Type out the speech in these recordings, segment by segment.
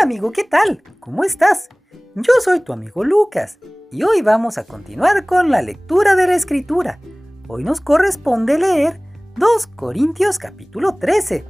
Amigo, ¿qué tal? ¿Cómo estás? Yo soy tu amigo Lucas y hoy vamos a continuar con la lectura de la escritura. Hoy nos corresponde leer 2 Corintios capítulo 13.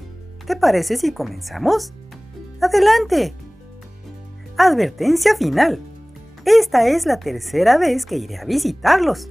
¿Te parece si comenzamos? ¡Adelante! Advertencia final. Esta es la tercera vez que iré a visitarlos.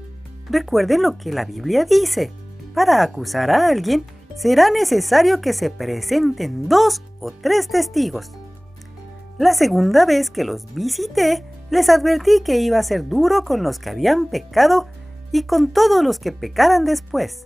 Recuerden lo que la Biblia dice. Para acusar a alguien será necesario que se presenten dos o tres testigos. La segunda vez que los visité, les advertí que iba a ser duro con los que habían pecado y con todos los que pecaran después.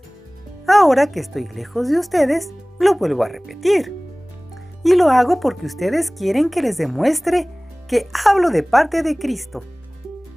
Ahora que estoy lejos de ustedes, lo vuelvo a repetir. Y lo hago porque ustedes quieren que les demuestre que hablo de parte de Cristo.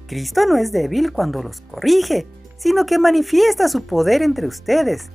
Cristo no es débil cuando los corrige, sino que manifiesta su poder entre ustedes.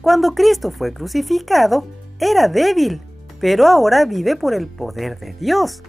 Cuando Cristo fue crucificado, era débil, pero ahora vive por el poder de Dios.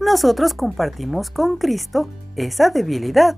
Nosotros compartimos con Cristo esa debilidad,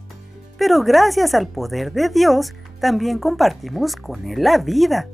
pero gracias al poder de Dios también compartimos con Él la vida.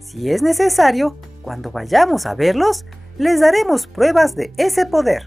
Si es necesario, cuando vayamos a verlos, les daremos pruebas de ese poder.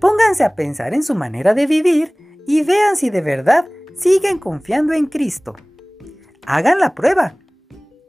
Pónganse a pensar en su manera de vivir y vean si de verdad siguen confiando en Cristo. Hagan la prueba.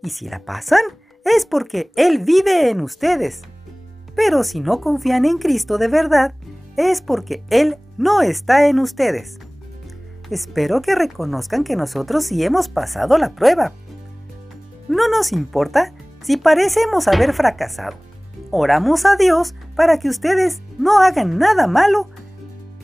Y si la pasan, es porque Él vive en ustedes. Pero si no confían en Cristo de verdad, es porque Él no está en ustedes. Espero que reconozcan que nosotros sí hemos pasado la prueba. No nos importa si parecemos haber fracasado. Oramos a Dios para que ustedes no hagan nada malo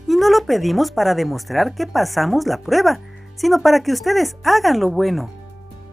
y no lo pedimos para demostrar que pasamos la prueba, sino para que ustedes hagan lo bueno.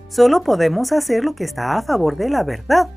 Solo podemos hacer lo que está a favor de la verdad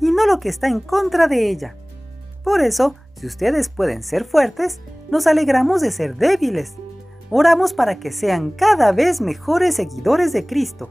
y no lo que está en contra de ella. Por eso, si ustedes pueden ser fuertes, nos alegramos de ser débiles. Oramos para que sean cada vez mejores seguidores de Cristo.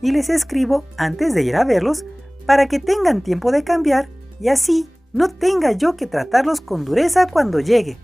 Y les escribo antes de ir a verlos para que tengan tiempo de cambiar y así no tenga yo que tratarlos con dureza cuando llegue.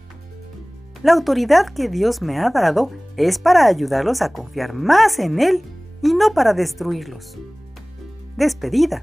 La autoridad que Dios me ha dado es para ayudarlos a confiar más en Él y no para destruirlos. Despedida.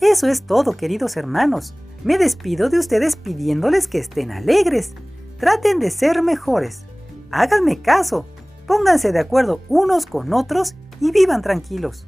Eso es todo, queridos hermanos. Me despido de ustedes pidiéndoles que estén alegres. Traten de ser mejores. Háganme caso. Pónganse de acuerdo unos con otros y vivan tranquilos.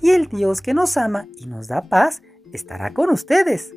Y el Dios que nos ama y nos da paz estará con ustedes.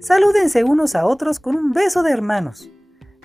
Salúdense unos a otros con un beso de hermanos.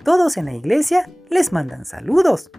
Todos en la iglesia les mandan saludos.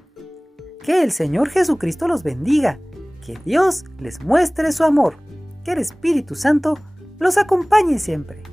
Que el Señor Jesucristo los bendiga, que Dios les muestre su amor, que el Espíritu Santo los acompañe siempre.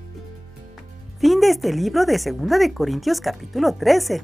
Fin de este libro de 2 de Corintios capítulo 13.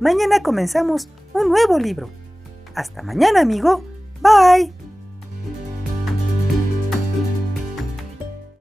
Mañana comenzamos un nuevo libro. Hasta mañana, amigo. Bye.